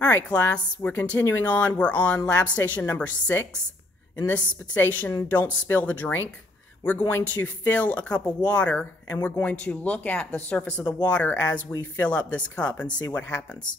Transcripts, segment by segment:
All right, class, we're continuing on. We're on lab station number six. In this station, don't spill the drink. We're going to fill a cup of water and we're going to look at the surface of the water as we fill up this cup and see what happens.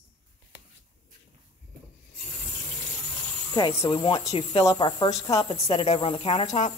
Okay, so we want to fill up our first cup and set it over on the countertop.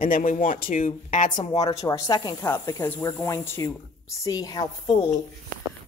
And then we want to add some water to our second cup because we're going to see how full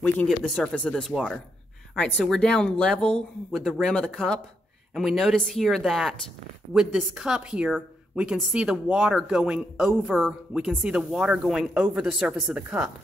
we can get the surface of this water. All right, so we're down level with the rim of the cup. And we notice here that with this cup here, we can see the water going over, we can see the water going over the surface of the cup.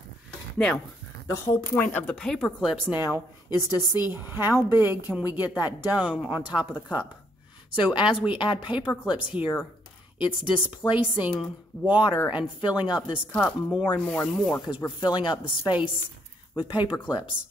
Now, the whole point of the paper clips now is to see how big can we get that dome on top of the cup. So as we add paper clips here, it's displacing water and filling up this cup more and more and more because we're filling up the space with paper clips.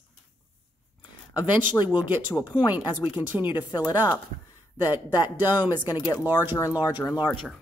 Eventually we'll get to a point as we continue to fill it up that that dome is going to get larger and larger and larger.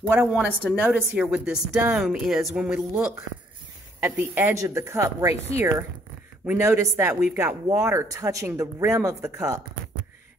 What I want us to notice here with this dome is when we look at the edge of the cup right here, we notice that we've got water touching the rim of the cup.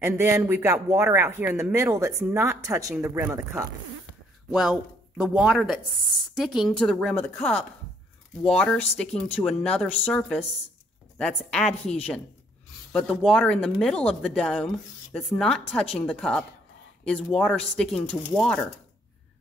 And then we've got water out here in the middle that's not touching the rim of the cup. Well, the water that's sticking to the rim of the cup, water sticking to another surface, that's adhesion. But the water in the middle of the dome that's not touching the cup is water sticking to water.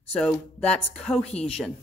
So that's cohesion.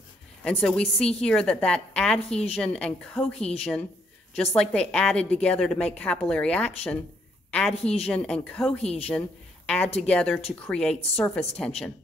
And so we see here that that adhesion and cohesion, just like they added together to make capillary action, adhesion and cohesion add together to create surface tension.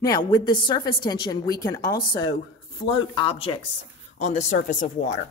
Now, with this surface tension, we can also float objects on the surface of water.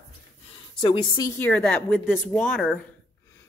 So we see here that with this water,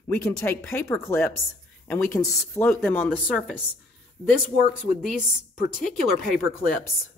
we can take paper clips and we can float them on the surface. This works with these particular paper clips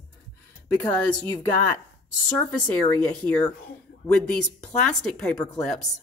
because you've got surface area here with these plastic paper clips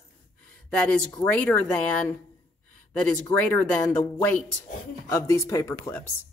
that is greater than that is greater than the weight of these paper clips.